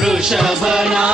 वृषभया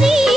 see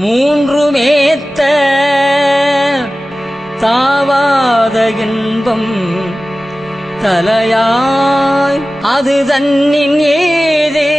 மூன்றுமேத்த தாவாத இன்பம் தலையாய் அது தன்னின் ஏதே.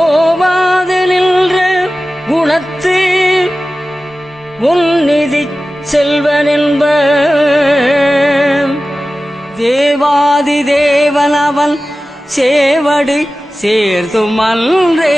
ஓவாது நின்ற குணத்து உன்னிதி செல்வனென்ப தேவாதி தேவனவன் சேவடி சேர்த்துமன்றே.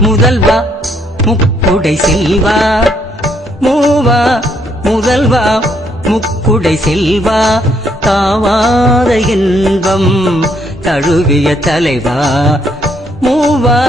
முதல்வா முக்குடை செல்வா. மூவா முதல்வா முக்குடை செல்வா. தாவாத இன்பம் தழுவிய தலைவா. மூவா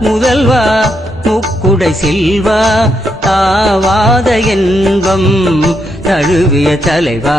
முதல்வா முக்குடை செல்வா. தாவாத இன்பம் தழுவிய தலைவா.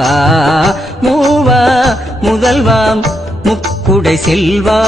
மூவா முதல்வாம் முக்குடை செல்வா.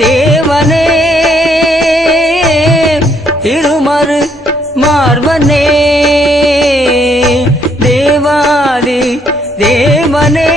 தேவனே திருமறு மார்வனே தேவாதி தேவனே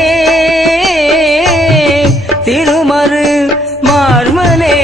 திருமறு மார்வனே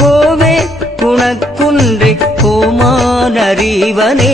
கோவே குணக்குன்றி கோமானறிவனே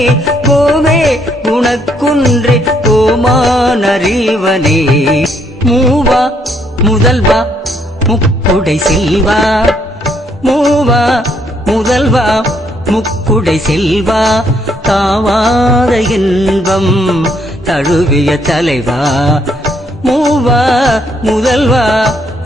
கோவே குணக்குன்றி கோமானறிவனே மூவா முதல்வா முக்குடை செல்வா மூவா முதல்வா முக்குடை செல்வா தாவாத இன்பம் தழுவிய தலைவா மூவா முதல்வா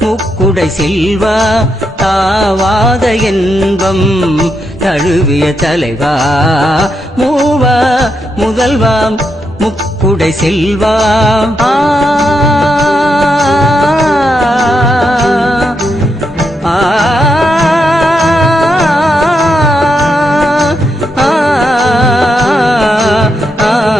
முக்குடை செல்வா தாவாத இன்பம் தழுவிய தலைவா மூவா முதல்வாம் முக்குடை செல்வா. ஆ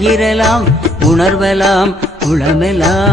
உடலெல்லாம் உயிரெல்லாம் உளமெலாம்.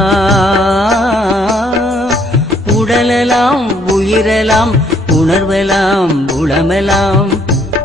உளமெல்லாம் உடலெல்லாம் உயிரெல்லாம் உளமெலாம்.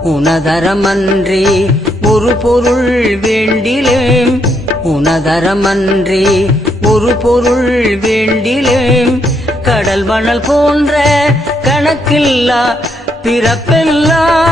உணதரமன்றி ஒரு பொருள் வேண்டிலேம். உணதரமன்றி ஒரு பொருள் வேண்டிலேம். கடல் மணல் போன்ற கணக்கில்லா பிறப்பெல்லாம்.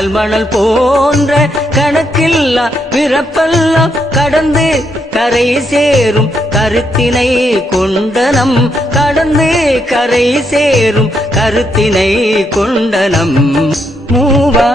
கடல் மணல் போன்ற கணக்கில்லா பிறப்பெல்லாம் கடந்து கரை சேரும் கருத்தினை கொண்டனம். கடந்து கரை சேரும் கருத்தினை கொண்டனம். மூவா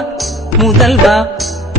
முதல்வா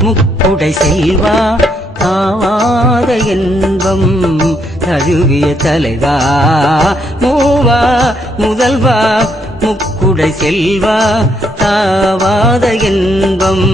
முக்குடை செல்வா ஆவாத இன்பம் தழுவிய தலைவா. மூவா முதல்வா முக்குடை செல்வா தாவாத இன்பம்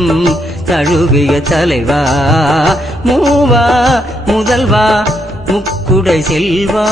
தழுவிய தலைவா. மூவா முதல்வா முக்குடை செல்வா.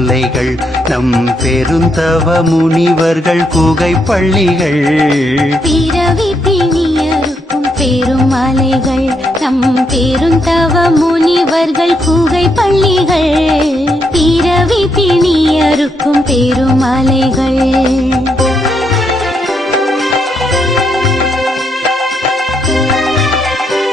பெருமலைகள் நம் பெருந்தவ முனிவர்கள் குகை பள்ளிகள். பிறவி பிணியருக்கும் பெருமலைகள் நம் பெருந்தவ முனிவர்கள் குகை பள்ளிகள். பிறவி பிணியருக்கும் பெருமலைகள்.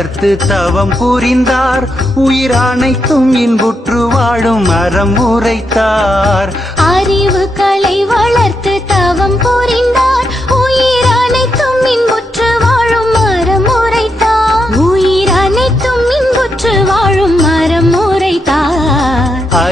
வளர்த்து தவம் புரிந்தார். உயிர் அனைத்தும் இன்புற்று வாழும் அறம் உரைத்தார். அறிவு கலை வளர்த்து தவம்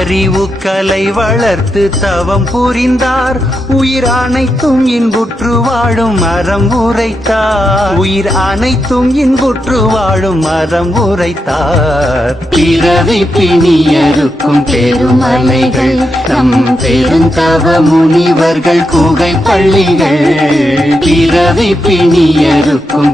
அறிவு கலை வளர்த்து தவம் புரிந்தார். உயிர் அனைத்தும் இன்புற்று வாழும் மரம் உரைத்தார். உயிர் அனைத்தும் இன்புற்று வாழும் மரம் உரைத்தார். பிறவி பிணியருக்கும் பெருமலைகள் நம் பெருந்தவ முனிவர்கள் குகை பள்ளிகள். பிறவி பிணியருக்கும்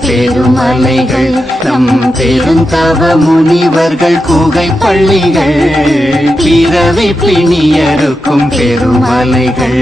பெருமலைகள் நம் பெருந்தவ முனிவர்கள் குகை பள்ளிகள். பிறவி பிணியறுக்கும் பெருமலைகள்.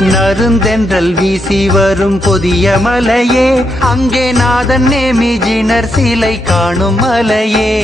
நருந்தென்றல் வீசி வரும் புதிய மலையே. அங்கே நாதன் நேமிஜினர் சிலை காணும் மலையே.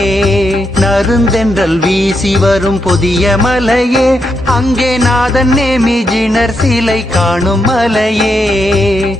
நருந்தென்றல் வீசி வரும் புதிய மலையே. அங்கே நாதன் நேமிஜினர் சிலை காணும் மலையே.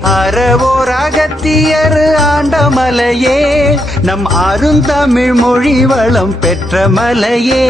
அறவோர் அகத்தியர் ஆண்ட மலையே. நம் அருந்தமிழ் மொழி வளம் பெற்ற மலையே.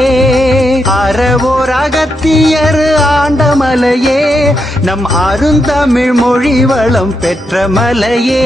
அறவோர் அகத்தியர் ஆண்ட மலையே. நம் அருந்தமிழ் மொழி வளம் பெற்ற மலையே.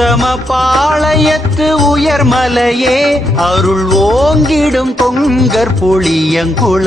உத்தம பாளையத்து உயர்மலையே அருள் ஓங்கிடும் பொங்கற் புளியங்குளமலையே.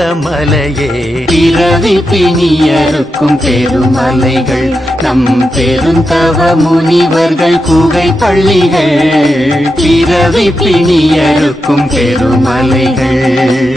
பிறவி பிணியருக்கும் பெருமலைகள் நம் பெருந்தவ முனிவர்கள் குகை பள்ளிகள். பிறவி பிணியருக்கும் பெருமலைகள்.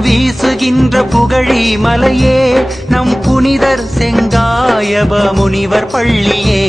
வீசுகின்ற புகழி மலையே நம் புனிதர் செங்காயப முனிவர் பள்ளியே.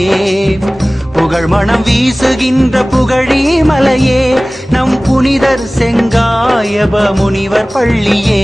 புகழ் மனம் வீசுகின்ற புகழி மலையே நம் புனிதர் செங்காயப முனிவர் பள்ளியே.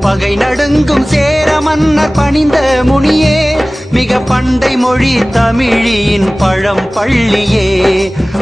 பகை நடுங்கும் சேர மன்னர் பணிந்த முனியே மிக பண்டை மொழி தமிழின் பழம் பள்ளியே.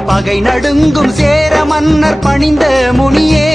பகை நடுங்கும் சேர மன்னர் பணிந்த முனியே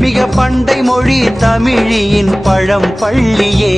மிக பண்டை மொழி தமிழியின் பழம் பள்ளியே.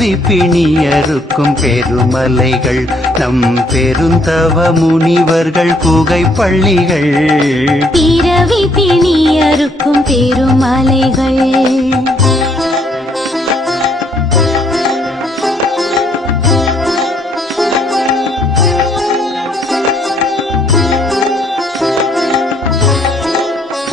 பிணி அறுக்கும் பெருமலைகள் நம் பெருந்தவ முனிவர்கள் குகை பள்ளிகள். பிறவி பிணியருக்கும் பெருமலைகள்.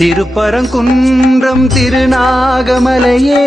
திருப்பரங்குன்றம் திருநாகமலையே.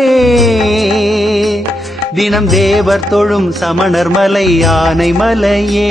தினம் தேவர் தொழும் சமணர் மலை யானை மலையே.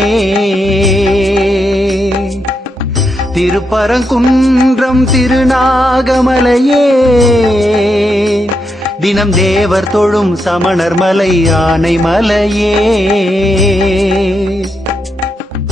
திருப்பரங்குன்றம் திருநாகமலையே. தினம் தேவர் தொழும் சமணர் மலை யானை மலையே.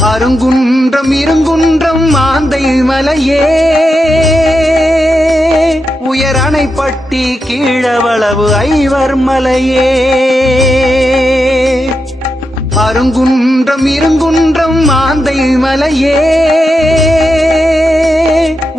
அருங்குன்றம் இருங்குன்றம் மாந்தை மலையே. உயரணைப்பட்டி கீழவளவு ஐவர் மலையே. அருங்குன்றம் இருங்குன்றம் மாந்தை மலையே.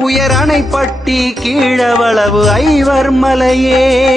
உயரணைப்பட்டி கீழவளவு ஐவர் மலையே.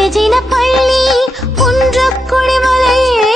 அழகின பள்ளி குன்ற குன்றக்குடிமலையே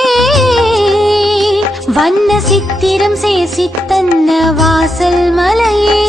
வண்ண சித்திரம் சேசித்தன்ன வாசல் மலையே.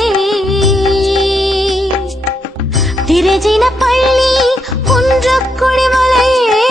திரஜின பள்ளி குன்ற குன்றக்குடிமலையே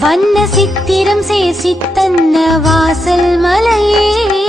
வண்ண சித்திரம் சேசித்தன்ன வாசல் மலையே.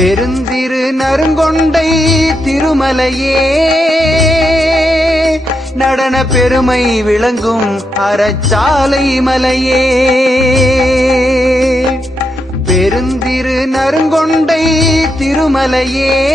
பெருந்திரு நறுங்கொண்டை திருமலையே. நடன பெருமை விளங்கும் அறச்சாலை மலையே. பெருந்திரு நறுங்கொண்டை திருமலையே.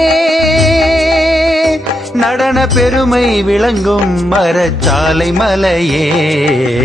நடன பெருமை விளங்கும் மரச்சாலை மலையே.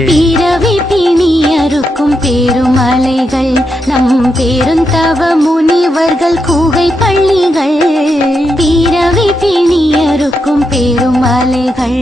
பிறவி பிணி அறுக்கும் பெருமலைகள் நம் பெருந்தவ முனிவர்கள் கூகை பள்ளிகள். பிறவி பிணி அறுக்கும் பெருமலைகள்.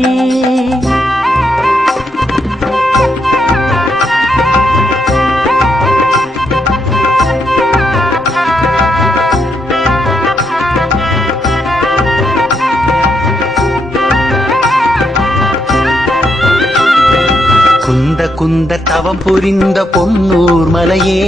குந்த தவம் புரிந்த பொன்னூர் மலையே.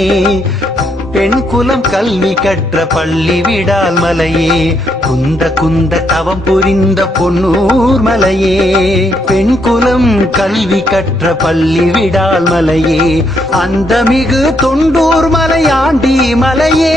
பெண் குலம் கல்வி கற்ற பள்ளி விடால் மலையே. குந்த குந்த தவம் புரிந்த பொன்னூர் மலையே. பெண் குலம் கல்வி கற்ற பள்ளி விடால் மலையே. அந்த மிகு தொண்டூர் மலையாண்டி மலையே.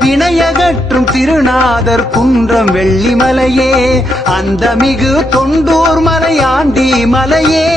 வினையகற்றும் திருநாதர் குன்றம் வெள்ளி மலையே. அந்த மிகு தொண்டூர் மலையாண்டி மலையே.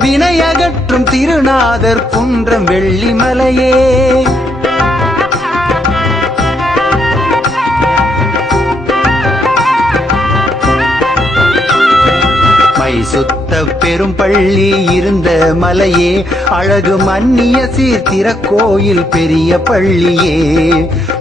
வினையகற்றும் திருநாதர் குன்றம் வெள்ளி மலையே. சுத்த பெரும் பள்ளி இருந்த மலையே அழகு மன்னிய சீர்திர கோயில் பெரிய பள்ளியே.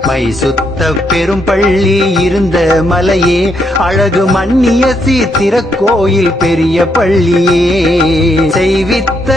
மை சுத்த பெரும் பள்ளி இருந்த மலையே அழகு மன்னிய சீர்திர கோயில் பெரிய பள்ளியே. செய்வித்த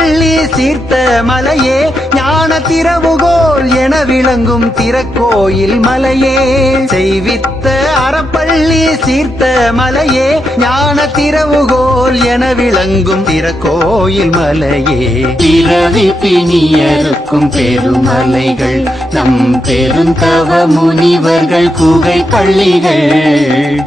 அறப்பள்ளி சீர்த்த மலையே ஞான திறவுகோல் என விளங்கும் திறக்கோயில் மலையே. செய்வித்த அறப்பள்ளி சீர்த்த மலையே ஞான திறவுகோல் என விளங்கும் திறக்கோயில் மலையே. பிறவி பிணியருக்கும் பெருமலைகள் நம் பெருந்தவ முனிவர்கள் குகை பள்ளிகள்.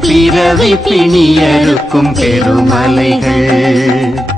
பிறவி பிணியருக்கும் பெருமலைகள்.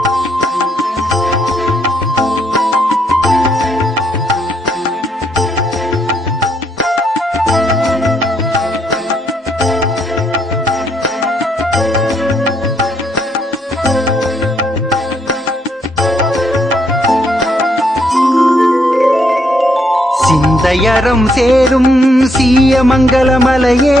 கரம் சேரும் சீயமங்கலமலையே.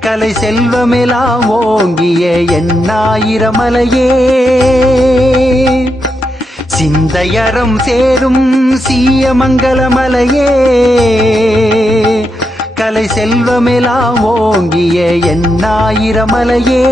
கலை செல்வமெல்லாம் ஓங்கிய எண்ணாயிரமலையே. சிந்தையறம் சேரும் சீயமங்கலமலையே. கலை செல்வமெல்லாம் ஓங்கிய எண்ணாயிரமலையே.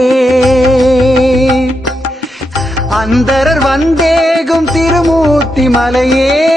அந்தரர் வந்தேகும் திருமூர்த்தி மலையே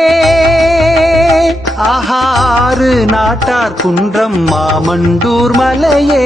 ஆஹாறு நாட்டார் குன்றம் மாமண்டூர் மலையே.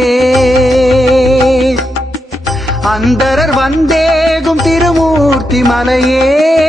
அந்தரர் வந்தேகும் திருமூர்த்தி மலையே.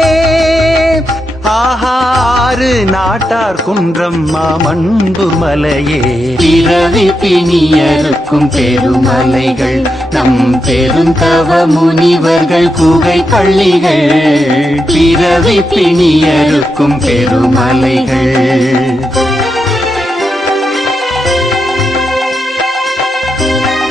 ஆறு நாட்டார் குன்றம் மாமண்டூர் மலையே. பிறவி பிணியருக்கும் பெருமலைகள் நம் பெருந்தவ முனிவர்கள் குகை பள்ளிகள். பிறவி பிணியருக்கும் பெருமலைகள்.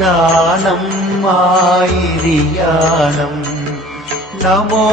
दानं मायिरियानं नमो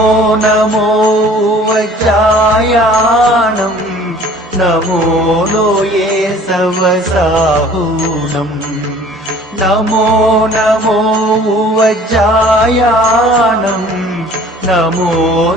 नमो वजायानं नमो लोये सवसाहूनं नमो नमो वजायानं नमो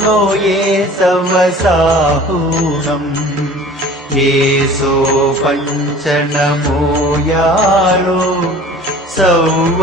लोये ये सो पञ्च नमो यो सौः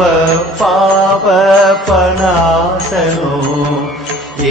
पावपनासनो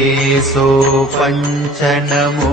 एसो पञ्चनमो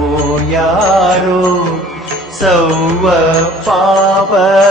यारो। सौः पावपनासनो